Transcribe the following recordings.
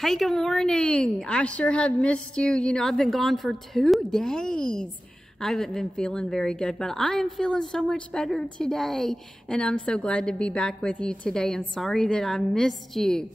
Hey, good morning. I sure have missed you. You know, I've been gone for two days. I haven't been feeling very good, but I am feeling so much better today. And I'm so glad to be back with you today and sorry that I missed you.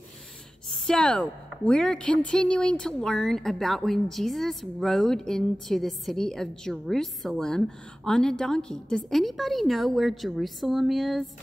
So, we're continuing to learn about when Jesus rode into the city of Jerusalem on a donkey. Does anybody know where Jerusalem is?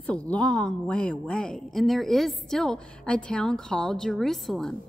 It's a long way away, and there is still a town called Jerusalem.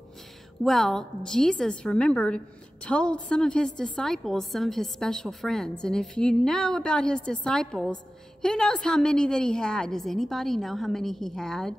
Well, Jesus, remembered, told some of his disciples, some of his special friends, and if you know about his disciples, who knows how many that he had? Does anybody know how many he had?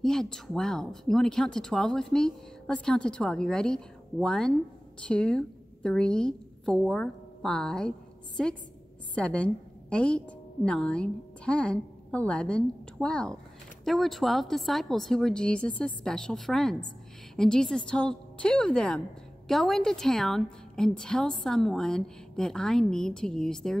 He had 12. You want to count to 12 with me? Let's count to 12. You ready? One, two, three, four, five, six, seven, eight, nine, ten. 11, 12. There were 12 disciples who were Jesus' special friends. And Jesus told two of them, Go into town and tell someone that I need to use their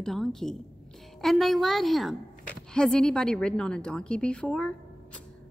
donkey. And they led him. Has anybody ridden on a donkey before?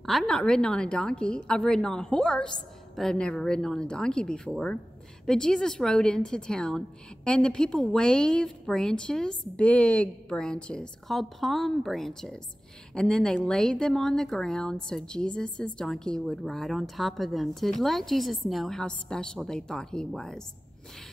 I've not ridden on a donkey. I've ridden on a horse, but I've never ridden on a donkey before. But Jesus rode into town, and the people waved branches, big branches, called palm branches. And then they laid them on the ground so Jesus' donkey would ride on top of them to let Jesus know how special they thought he was.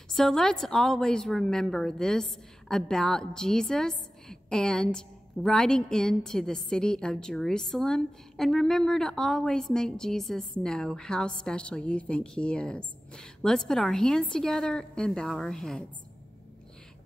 So let's always remember this about Jesus and riding into the city of Jerusalem. And remember to always make Jesus know how special you think he is. Let's put our hands together and bow our heads.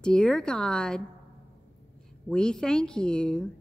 Dear God, we thank you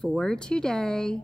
for today,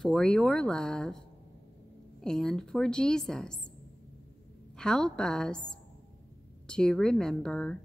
for your love, and for Jesus. Help us to remember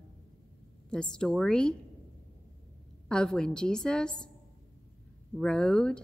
the story of when Jesus rode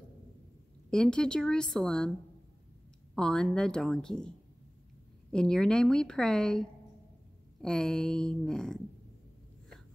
into Jerusalem on the donkey. In your name we pray. Amen.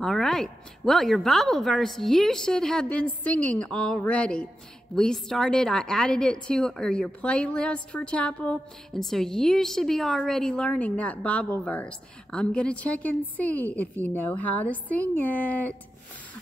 All right. Well, your Bible verse you should have been singing already. We started, I added it to your playlist for chapel, and so you should be already learning that Bible verse. I'm going to check and see if you know how to sing it.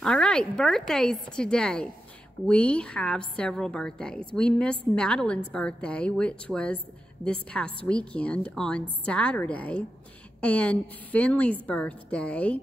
All right, birthdays today. We have several birthdays. We missed Madeline's birthday, which was this past weekend on Saturday, and Finley's birthday,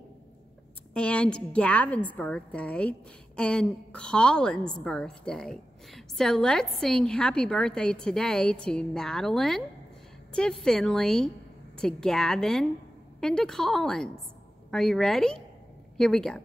and Gavin's birthday, and Colin's birthday. So let's sing happy birthday today to Madeline, to Finley, to Gavin, and to Collins. Are you ready? Here we go.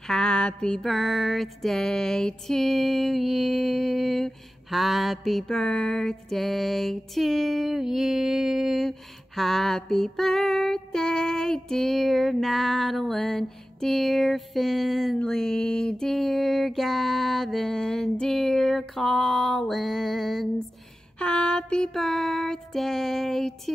Happy birthday to you. Happy birthday to you. Happy birthday, dear Madeline, dear Finley, dear Gavin, dear Collins. Happy birthday to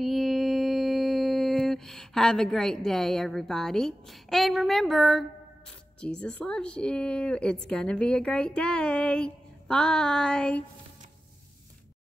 you. Have a great day, everybody. And remember, Jesus loves you. It's going to be a great day. Bye.